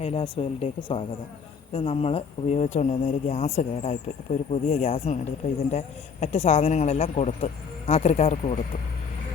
കൈലാസ് വേൾഡിലേക്ക് സ്വാഗതം. ഇത് നമ്മൾ ഉപയോഗിച്ചുകൊണ്ടിരുന്ന ഒരു ഗ്യാസ് കേടായിപ്പോയി. അപ്പോൾ ഒരു പുതിയ ഗ്യാസ് മേടിച്ചപ്പോൾ ഇതിന്റെ മറ്റ് സാധനങ്ങളെല്ലാം കൊടുത്തു ആക്രിക്കാർക്ക് കൊടുത്തു.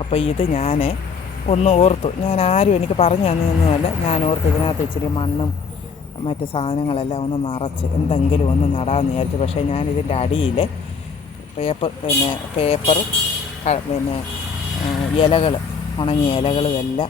അപ്പോൾ ഇത് ഞാൻ ഒന്ന് ഓർത്തു. ഞാൻ ആരും എനിക്ക് പറഞ്ഞു തന്നതൊന്നുമല്ല. ഞാൻ ഓർത്ത് ഇതിനകത്ത് ഇച്ചിരി മണ്ണും മറ്റ് സാധനങ്ങളെല്ലാം ഒന്ന് നിറച്ച് എന്തെങ്കിലും ഒന്ന് നടാമെന്ന് വിചാരിച്ചു. പക്ഷേ ഞാൻ ഇതിന്റെ അടിയിൽ പേപ്പർ പിന്നെ പേപ്പർ പിന്നെ ഇലകൾ ഉണങ്ങിയ ഇലകളും എല്ലാം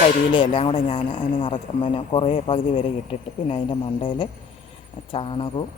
കരിയില എല്ലാം കൂടെ ഞാൻ അതിന് നിറച്ച് പിന്നെ കുറേ പകുതി വരെ ഇട്ടിട്ട് പിന്നെ അതിന്റെ മണ്ടയിൽ ചാണകവും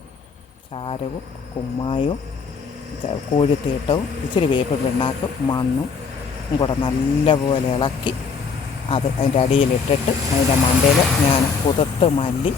ചാരവും കുമ്മായവും കോഴിത്തീട്ടവും ഇച്ചിരി വേപ്പ് പിണ്ണാക്കും മണ്ണും കൂടെ നല്ലപോലെ ഇളക്കി അത് അതിന്റെ അടിയിലിട്ടിട്ട് അതിന്റെ മണ്ടയിൽ ഞാൻ കുതിർത്ത് മല്ലി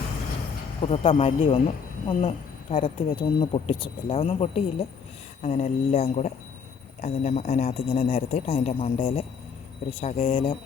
കുതിർത്ത മല്ലി ഒന്ന് ഒന്ന് പരത്തി വെച്ച് ഒന്ന് പൊട്ടിച്ചു. എല്ലാം ഒന്നും പൊട്ടിയില്ല. അങ്ങനെ എല്ലാം കൂടെ അതിന്റെ അതിനകത്ത് ഇങ്ങനെ നിരത്തിയിട്ട് അതിന്റെ മണ്ടയിൽ ഒരു ശകലം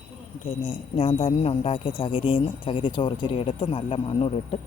പിന്നെ ഞാൻ തന്നെ ഉണ്ടാക്കിയ ചകിരിയിൽ നിന്ന് ചകിരിച്ചോറ് ഇച്ചിരി എടുത്ത് നല്ല മണ്ണൂടിട്ട്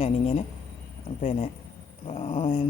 ഞാനിങ്ങനെ പിന്നെ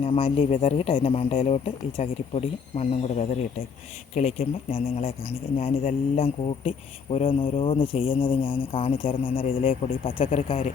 ഞാൻ മല്ലി വിതറിയിട്ട് അതിന്റെ മണ്ടയിലോട്ട് ഈ ചകിരിപ്പൊടിയും മണ്ണും കൂടെ വിതറിയിട്ടേക്കും. കിളിക്കുമ്പോൾ ഞാൻ നിങ്ങളെ കാണിക്കും. ഞാനിതെല്ലാം കൂട്ടി ഓരോന്നോരോന്ന് ചെയ്യുന്നത് ഞാൻ കാണിച്ചായിരുന്നു അന്നേരം ഇതിലേ കൂടി പച്ചക്കറിക്കാർ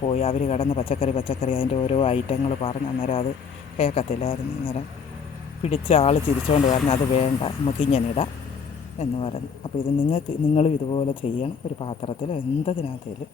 പോയി. അവർ കിടന്ന് പച്ചക്കറി പച്ചക്കറി അതിന്റെ ഓരോ ഐറ്റങ്ങൾ പറഞ്ഞ് അന്നേരം അത് കേൾക്കത്തില്ലായിരുന്നു. അന്നേരം പിടിച്ച ആൾ ചിരിച്ചുകൊണ്ട് പറഞ്ഞു അത് വേണ്ട നമുക്കിങ്ങനെ ഇടാം എന്ന് പറഞ്ഞു അപ്പോൾ ഇത് നിങ്ങൾക്ക് നിങ്ങളും ഇതുപോലെ ചെയ്യണം. ഒരു പാത്രത്തിൽ എന്തതിനകത്തേലും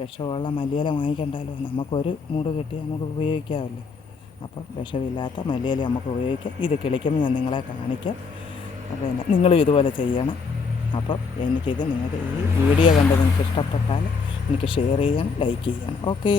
വിഷമുള്ള മല്ലിയില വാങ്ങിക്കണ്ടല്ലോ നമുക്കൊരു മൂട് കെട്ടി നമുക്ക് ഉപയോഗിക്കാമല്ലോ. അപ്പോൾ വിഷമില്ലാത്ത മല്ലിയില നമുക്ക് ഉപയോഗിക്കാം. ഇത് കിളിക്കുമ്പോൾ ഞാൻ നിങ്ങളെ കാണിക്കാം. പിന്നെ നിങ്ങളും ഇതുപോലെ ചെയ്യണം. അപ്പം എനിക്കിത് നിങ്ങൾക്ക് ഈ വീഡിയോ കണ്ട് നിങ്ങൾക്ക് ഇഷ്ടപ്പെട്ടാൽ എനിക്ക് ഷെയർ ചെയ്യണം ലൈക്ക് ചെയ്യണം. ഓക്കേ.